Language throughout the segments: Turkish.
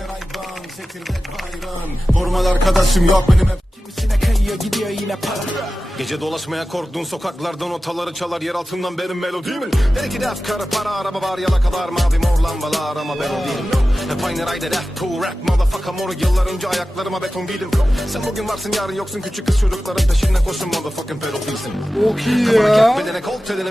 Hayvan, çekirdek bayram. Normal arkadaşım yok benim hep Kimisine kayıyor gidiyor yine para. Gece dolaşmaya korktuğun sokaklardan otaları çalar Yer altından benim melodimin Belki de afkarı para araba var yalakalar Mavi mor lambalar ama ben o değilim Hep aynı rayda rap cool rap motherfucker moru Yıllar önce ayaklarıma beton giydim Sen bugün varsın yarın yoksun küçük kız çocukların peşinden koşun motherfucking pedofilsin Çok iyi ya. Bedene kol teline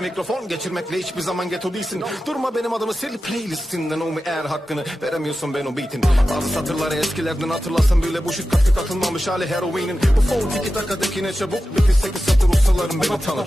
mikrofon geçirmekle hiçbir zaman geto değilsin Durma benim adımı sil playlistinden o mu eğer hakkını veremiyorsun ben o beatin Bazı satırları eskilerden hatırlasın bile bu shit katı katılmamış hali heroinin Bu flow tiki takadakine çabuk bitir sekiz satır ustalarım beni tanır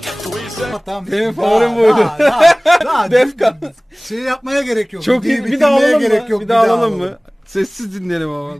Tamam. Benim favorim buydu. Defkan. Şey yapmaya gerek yok. Çok iyi. Bir daha alalım gerek mı? Bir daha alalım mı? Sessiz dinleyelim ama.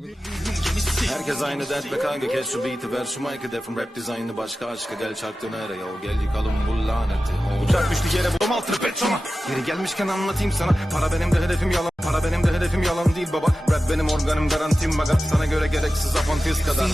Herkes aynı dert ve kanka kes şu beat'i ver şu mic'ı defin rap dizaynı başka aşka gel çak dönere yo gel yıkalım bu laneti. Uçak düştü yere bulam alt tripet sana Geri gelmişken anlatayım sana. Para benim de hedefim yalan. Para benim de hedefim yalan değil baba. Rap benim organım garantim baga. Sana göre gereksiz afantiz kadar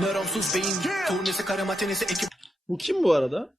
Nöronsuz beyin. Turnesi karı matinesi ekip. Bu kim bu arada?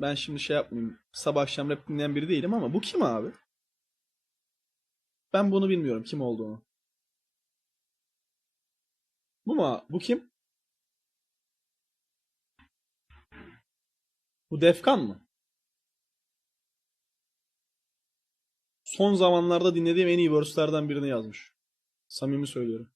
Ben şimdi şey yapmayayım. Sabah akşam rap dinleyen biri değilim ama bu kim abi? Ben bunu bilmiyorum kim olduğunu. Bu mu? Bu kim? Bu Defkan mı? Son zamanlarda dinlediğim en iyi verse'lerden birini yazmış. Samimi söylüyorum.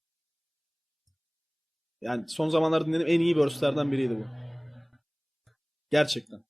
Yani son zamanlarda dinlediğim en iyi verse'lerden biriydi bu. Gerçekten.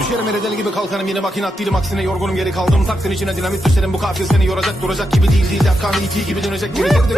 Düşerim hele deli gibi kalkarım yine bak inat değilim. Aksine yorgunum geri kaldım. Taksinin içine dinamit düşerim bu kafir seni yoracak duracak gibi değil değil. Afgan E.T. gibi dönecek geri geri dönecek.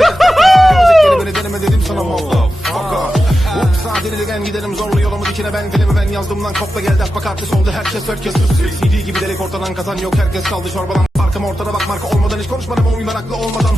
Dönecek geri beni deneme dedim sana molla Faka Hop sağ delirgen gidelim. Zorlu yolumu dikine ben filmi ben yazdım lan. Kopla geldi bak artist oldu. Herkes herkes CD gibi delik ortadan katan yok. Herkes kaldı çorbadan Farkım ortada bak marka olmadan hiç konuşmadım. Oyun meraklı olmadan.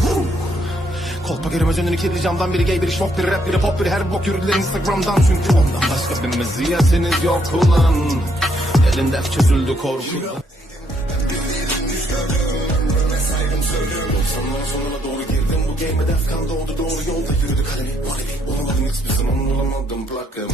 Kolpa görmez önünü kirli camdan biri gay biri şok biri rap biri pop biri her bok yürüdüler instagramdan Çünkü ondan başka bir meziyetiniz yok ulan. Elin def çözüldü korkudan Sonuna sonuna doğru girdim bu game'e defkan doğdu doğru yolda yürüdük hani Whatever bulamadım hiçbir zaman bulamadım plakam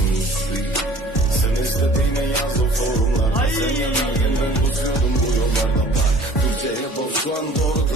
Sen istediğine yaz o forumlarda Sen yanarken ben bozuyordum bu yollarda bak. Türkçe'ye boz şu an doğru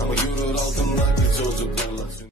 I'ma get it all Ama euro a bir çocuklarla